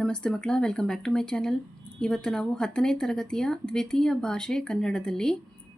ನಮಸ್ತೆ ಮಕ್ಕಳ welcome back to my channel ಇವತ್ತು ನಾವು ಹತ್ತನೇ ತರಗತಿಯ ದ್ವಿತೀಯ ಭಾಷೆ ಕನ್ನಡದಲ್ಲಿ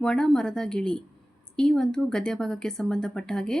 ಒಣ ಮರದ ಗಿಳಿ. ಈ ಒಂದು ಗದ್ಯ ಭಾಗಕ್ಕೆ ಸಂಬಂಧಪಟ್ಟ ಹಾಗೆ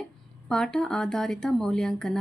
ಪಾಠ ಆಧಾರಿತ ಮೌಲ್ಯಾಂಕನ,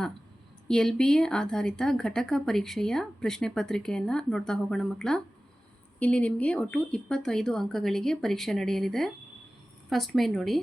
ಎಲ್ ಬಿ ಎ ಆಧಾರಿತ ಘಟಕ ಪರೀಕ್ಷೆಯ ಪ್ರಶ್ನೆ ಪತ್ರಿಕೆಯನ್ನು ನೋಡ್ತಾ ಹೋಗೋಣ ಮಕ್ಕಳ. ಇಲ್ಲಿ ನಿಮಗೆ ಒಟ್ಟು ಇಪ್ಪತ್ತೈದು ಅಂಕಗಳಿಗೆ ಪರೀಕ್ಷೆ ನಡೆಯಲಿದೆ. ಫಸ್ಟ್ ಮೇನ್ ನೋಡಿ.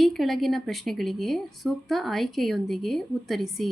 ಈ ಕೆಳಗಿನ ಪ್ರಶ್ನೆಗಳಿಗೆ ಸೂಕ್ತ ಆಯ್ಕೆಯೊಂದಿಗೆ ಉತ್ತರಿಸಿ.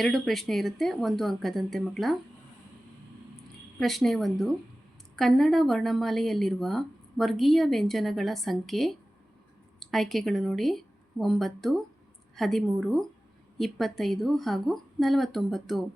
ಎರಡು ಪ್ರಶ್ನೆ ಇರುತ್ತೆ, ಒಂದು ಅಂಕದಂತೆ ಮಕ್ಕಳ. ಪ್ರಶ್ನೆ ಒಂದು. ಕನ್ನಡ ವರ್ಣಮಾಲೆಯಲ್ಲಿರುವ ವರ್ಗೀಯ ವ್ಯಂಜನಗಳ ಸಂಖ್ಯೆ, ಆಯ್ಕೆಗಳು ನೋಡಿ. ಒಂಬತ್ತು, ಹದಿಮೂರು, ಇಪ್ಪತ್ತೈದು ಹಾಗೂ ನಲವತ್ತೊಂಬತ್ತು.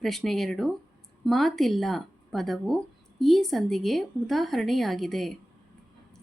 ಪ್ರಶ್ನೆ ಎರಡು. ಮಾತಿಲ್ಲ ಪದವು ಈ ಸಂಧಿಗೆ ಉದಾಹರಣೆಯಾಗಿದೆ.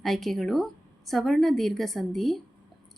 ಆಯ್ಕೆಗಳು. ಸವರ್ಣ ದೀರ್ಘ ಸಂಧಿ,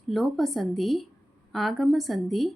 ಲೋಪ ಸಂಧಿ, ಆಗಮ ಸಂಧಿ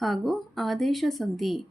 ಹಾಗೂ ಆದೇಶ ಸಂಧಿ.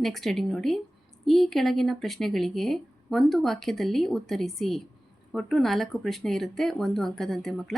ನೆಕ್ಸ್ಟ್ ಹೆಡಿಂಗ್ ನೋಡಿ. ಈ ಕೆಳಗಿನ ಪ್ರಶ್ನೆಗಳಿಗೆ ಒಂದು ವಾಕ್ಯದಲ್ಲಿ ಉತ್ತರಿಸಿ. ಒಟ್ಟು ನಾಲ್ಕು ಪ್ರಶ್ನೆ ಇರುತ್ತೆ, ಒಂದು ಅಂಕದಂತೆ ಮಕ್ಕಳ.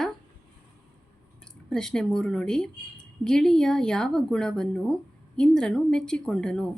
ಪ್ರಶ್ನೆ ಮೂರು ನೋಡಿ. ಗಿಳಿಯ ಯಾವ ಗುಣವನ್ನು ಇಂದ್ರನು ಮೆಚ್ಚಿಕೊಂಡನು?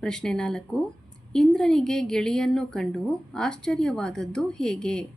ಪ್ರಶ್ನೆ ನಾಲ್ಕು. ಇಂದ್ರನಿಗೆ ಗಿಳಿಯನ್ನು ಕಂಡು ಆಶ್ಚರ್ಯವಾದದ್ದು ಹೇಗೆ?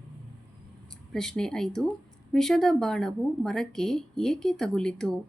ಪ್ರಶ್ನೆ ಐದು. ವಿಷದ ಬಾಣವು ಮರಕ್ಕೆ ಏಕೆ ತಗುಲಿತು?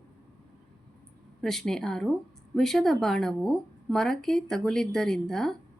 ಪ್ರಶ್ನೆ ಆರು. ವಿಷದ ಬಾಣವು ಮರಕ್ಕೆ ತಗುಲಿದ್ದರಿಂದ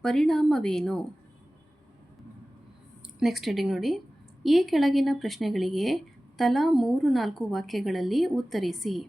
ಪರಿಣಾಮವೇನು? ನೆಕ್ಸ್ಟ್ ಹೆಡಿಂಗ್ ನೋಡಿ. ಈ ಕೆಳಗಿನ ಪ್ರಶ್ನೆಗಳಿಗೆ ತಲಾ ಮೂರು ನಾಲ್ಕು ವಾಕ್ಯಗಳಲ್ಲಿ ಉತ್ತರಿಸಿ.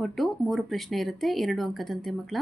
ಒಟ್ಟು ಮೂರು ಪ್ರಶ್ನೆ ಇರುತ್ತೆ, ಎರಡು ಅಂಕದಂತೆ ಮಕ್ಕಳ.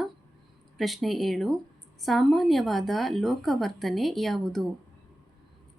ಪ್ರಶ್ನೆ ಏಳು, ಸಾಮಾನ್ಯವಾದ ಲೋಕವರ್ತನೆ ಯಾವುದು?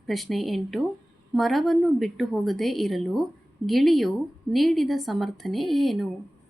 ಪ್ರಶ್ನೆ ಎಂಟು, ಮರವನ್ನು ಬಿಟ್ಟು ಹೋಗದೇ ಇರಲು ಗಿಳಿಯು ನೀಡಿದ ಸಮರ್ಥನೆ ಏನು?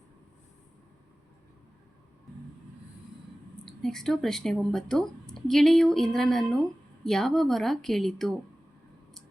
ನೆಕ್ಸ್ಟು ಪ್ರಶ್ನೆ ಒಂಬತ್ತು. ಗಿಳಿಯು ಇಂದ್ರನನ್ನು ಯಾವ ವರ ಕೇಳಿತು?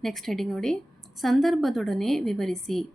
ನೆಕ್ಸ್ಟ್ ಹೆಡಿಂಗ್ ನೋಡಿ. ಸಂದರ್ಭದೊಡನೆ ವಿವರಿಸಿ.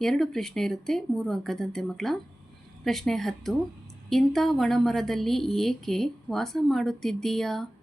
ಎರಡು ಪ್ರಶ್ನೆ ಇರುತ್ತೆ, ಮೂರು ಅಂಕದಂತೆ ಮಕ್ಕಳ. ಪ್ರಶ್ನೆ ಹತ್ತು. ಇಂಥ ಒಣಮರದಲ್ಲಿ ಏಕೆ ವಾಸ ಮಾಡುತ್ತಿದ್ದೀಯಾ?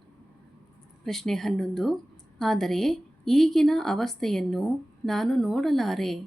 ಪ್ರಶ್ನೆ ಹನ್ನೊಂದು. ಆದರೆ ಈಗಿನ ಅವಸ್ಥೆಯನ್ನು ನಾನು ನೋಡಲಾರೆ.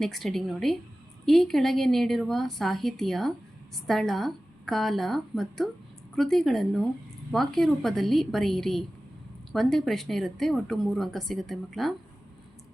ನೆಕ್ಸ್ಟ್ ಹೆಡಿಂಗ್ ನೋಡಿ. ಈ ಕೆಳಗೆ ನೀಡಿರುವ ಸಾಹಿತಿಯ ಸ್ಥಳ ಕಾಲ ಮತ್ತು ಕೃತಿಗಳನ್ನು ವಾಕ್ಯ ರೂಪದಲ್ಲಿ ಬರೆಯಿರಿ. ಒಂದೇ ಪ್ರಶ್ನೆ ಇರುತ್ತೆ, ಒಟ್ಟು ಮೂರು ಅಂಕ ಸಿಗುತ್ತೆ ಮಕ್ಕಳ.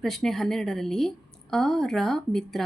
ಪ್ರಶ್ನೆ ಹನ್ನೆರಡರಲ್ಲಿ, ಅ, ರ, ಮಿತ್ರ.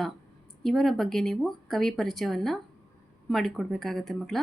ಇವರ ಬಗ್ಗೆ ನೀವು ಕವಿ ಪರಿಚಯವನ್ನು ಮಾಡಿಕೊಡ್ಬೇಕಾಗತ್ತೆ ಮಕ್ಕಳ.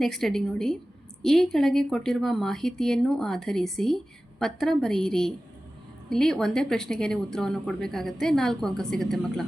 ನೆಕ್ಸ್ಟ್ ಹೆಡಿಂಗ್ ನೋಡಿ. ಈ ಕೆಳಗೆ ಕೊಟ್ಟಿರುವ ಮಾಹಿತಿಯನ್ನು ಆಧರಿಸಿ ಪತ್ರ ಬರೆಯಿರಿ. ಇಲ್ಲಿ ಒಂದೇ ಪ್ರಶ್ನೆಗೆ ನೀವು ಉತ್ತರವನ್ನು ಕೊಡಬೇಕಾಗತ್ತೆ, ನಾಲ್ಕು ಅಂಕ ಸಿಗುತ್ತೆ ಮಕ್ಕಳ.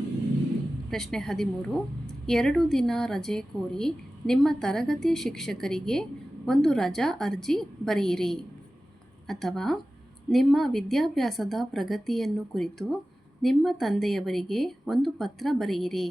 ಪ್ರಶ್ನೆ ಹದಿಮೂರು ಎರಡು ದಿನ ರಜೆ ಕೋರಿ ನಿಮ್ಮ ತರಗತಿ ಶಿಕ್ಷಕರಿಗೆ ಒಂದು ರಜಾ ಅರ್ಜಿ ಬರೆಯಿರಿ. ಅಥವಾ ನಿಮ್ಮ ವಿದ್ಯಾಭ್ಯಾಸದ ಪ್ರಗತಿಯನ್ನು ಕುರಿತು ನಿಮ್ಮ ತಂದೆಯವರಿಗೆ ಒಂದು ಪತ್ರ ಬರೆಯಿರಿ.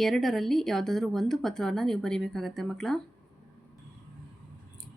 ಎರಡರಲ್ಲಿ ಯಾವುದಾದ್ರೂ ಒಂದು ಪತ್ರವನ್ನು ನೀವು ಬರೀಬೇಕಾಗತ್ತೆ ಮಕ್ಕಳ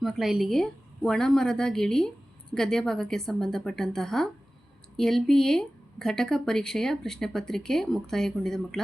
ಮಕ್ಕಳ ಇಲ್ಲಿಗೆ ಒಣ ಮರದ ಗಿಳಿ ಗದ್ಯ ಭಾಗಕ್ಕೆ ಸಂಬಂಧಪಟ್ಟಂತಹ ಎಲ್ ಬಿ ಎ ಘಟಕ ಪರೀಕ್ಷೆಯ ಪ್ರಶ್ನೆ ಪತ್ರಿಕೆ ಮುಕ್ತಾಯಗೊಂಡಿದೆ ಮಕ್ಕಳ